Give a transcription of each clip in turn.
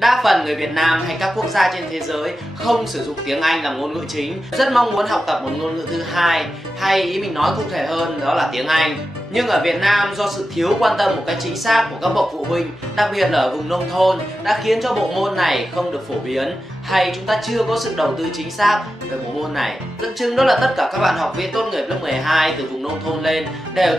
Đa phần người Việt Nam hay các quốc gia trên thế giới không sử dụng tiếng Anh làm ngôn ngữ chính, rất mong muốn học tập một ngôn ngữ thứ hai hay ý mình nói cụ thể hơn đó là tiếng Anh. Nhưng ở Việt Nam do sự thiếu quan tâm một cách chính xác của các bậc phụ huynh, đặc biệt là ở vùng nông thôn đã khiến cho bộ môn này không được phổ biến hay chúng ta chưa có sự đầu tư chính xác về bộ môn này. Dẫn chứng đó là tất cả các bạn học viên tốt nghiệp lớp 12 từ vùng nông thôn lên đều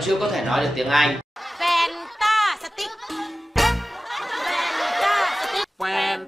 chưa có thể nói được tiếng Anh.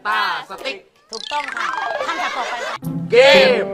ตาสติ๊กถูกต้องค่ะคำถามต่อไปค่ะเกม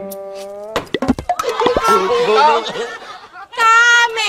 กาเม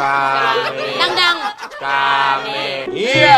กาเมดังกาเมเฮีย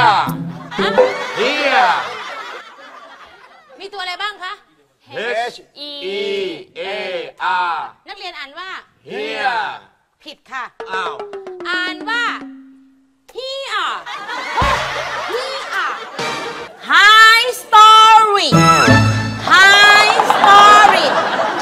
เฮียๆมีตัวอะไรบ้างคะ H E A R นักเรียนอ่านว่า เฮียผิดค่ะ อ้าว อ่านว่า Hi story.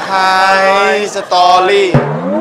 Hi story.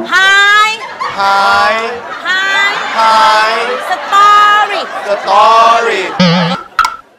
Hi. Hi. Hi. Hi. Story. Story.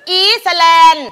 Iceland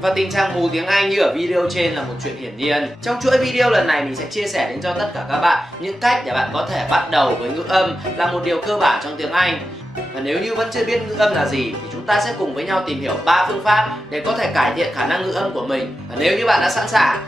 và tình trạng mù tiếng Anh như ở video trên là một chuyện hiển nhiên. Trong chuỗi video lần này mình sẽ chia sẻ đến cho tất cả các bạn những cách để bạn có thể bắt đầu với ngữ âm là một điều cơ bản trong tiếng Anh. Và nếu như vẫn chưa biết ngữ âm là gì thì chúng ta sẽ cùng với nhau tìm hiểu ba phương pháp để có thể cải thiện khả năng ngữ âm của mình. Và nếu như bạn đã sẵn sàng,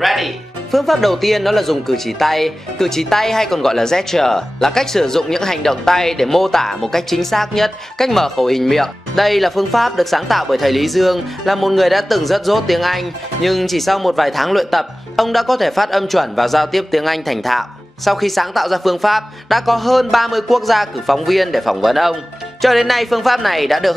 ready. Phương pháp đầu tiên đó là dùng cử chỉ tay. Cử chỉ tay hay còn gọi là gesture là cách sử dụng những hành động tay để mô tả một cách chính xác nhất cách mở khẩu hình miệng. Đây là phương pháp được sáng tạo bởi thầy Lý Dương, là một người đã từng rất dốt tiếng Anh, nhưng chỉ sau một vài tháng luyện tập, ông đã có thể phát âm chuẩn và giao tiếp tiếng Anh thành thạo. Sau khi sáng tạo ra phương pháp, đã có hơn 30 quốc gia cử phóng viên để phỏng vấn ông. Cho đến nay, phương pháp này đã được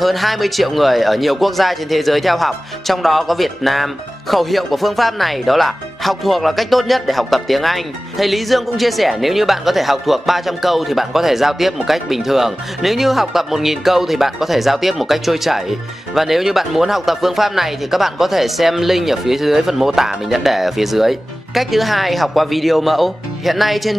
hơn 20 triệu người ở nhiều quốc gia trên thế giới theo học, trong đó có Việt Nam. Khẩu hiệu của phương pháp này đó là học thuộc là cách tốt nhất để học tập tiếng Anh. Thầy Lý Dương cũng chia sẻ nếu như bạn có thể học thuộc 300 câu thì bạn có thể giao tiếp một cách bình thường. Nếu như học tập 1.000 câu thì bạn có thể giao tiếp một cách trôi chảy. Và nếu như bạn muốn học tập phương pháp này thì các bạn có thể xem link ở phía dưới phần mô tả mình đã để ở phía dưới. Cách thứ hai học qua video mẫu. Hiện nay trên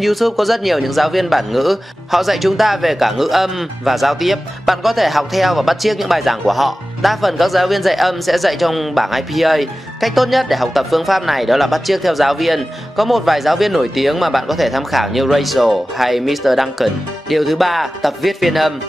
YouTube có rất nhiều những giáo viên bản ngữ, họ dạy chúng ta về cả ngữ âm và giao tiếp. Bạn có thể học theo và bắt chước những bài giảng của họ. Đa phần các giáo viên dạy âm sẽ dạy trong bảng IPA. Cách tốt nhất để học tập phương pháp này đó là bắt chước theo giáo viên. Có một vài giáo viên nổi tiếng mà bạn có thể tham khảo như Rachel hay Mr. Duncan. Điều thứ ba, tập viết phiên âm.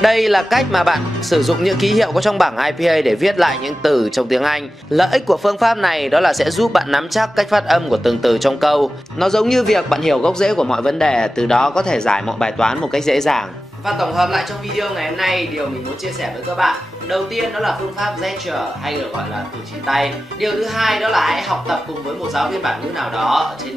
Đây là cách mà bạn sử dụng những ký hiệu có trong bảng IPA để viết lại những từ trong tiếng Anh. Lợi ích của phương pháp này đó là sẽ giúp bạn nắm chắc cách phát âm của từng từ trong câu. Nó giống như việc bạn hiểu gốc rễ của mọi vấn đề, từ đó có thể giải mọi bài toán một cách dễ dàng. Và tổng hợp lại trong video ngày hôm nay, điều mình muốn chia sẻ với các bạn Đầu tiên đó là phương pháp gesture hay được gọi là cử chỉ tay Điều thứ hai đó là hãy học tập cùng với một giáo viên bản ngữ nào đó ở trên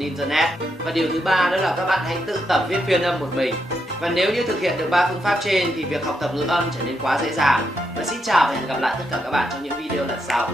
internet Và điều thứ ba đó là các bạn hãy tự tập viết phiên âm một mình và nếu như thực hiện được ba phương pháp trên thì việc học tập ngữ âm trở nên quá dễ dàng. Và xin chào và hẹn gặp lại tất cả các bạn trong những video lần sau.